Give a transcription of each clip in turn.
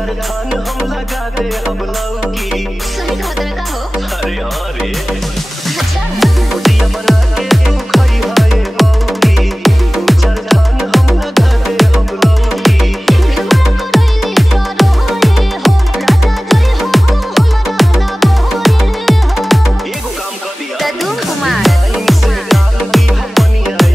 दरखान हम लगा दे अब लव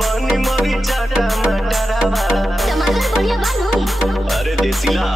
बनी मरी चाटा मटरवा टमाटर बढ़िया बन। अरे देसी ला